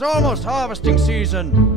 It's almost harvesting season.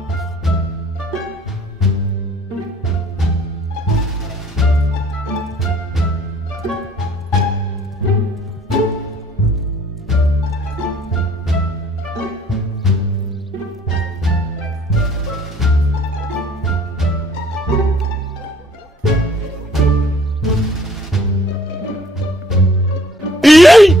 What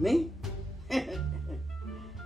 Me?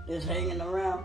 Just hanging around.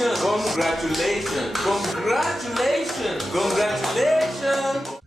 Congratulations! Congratulations! Congratulations! Congratulations!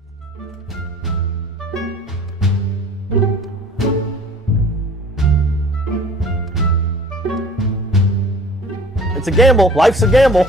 It's a gamble. Life's a gamble.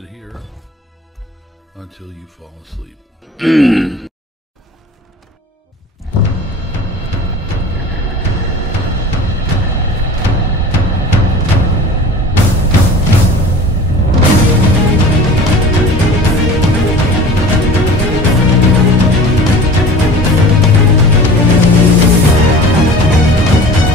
Sit here until you fall asleep?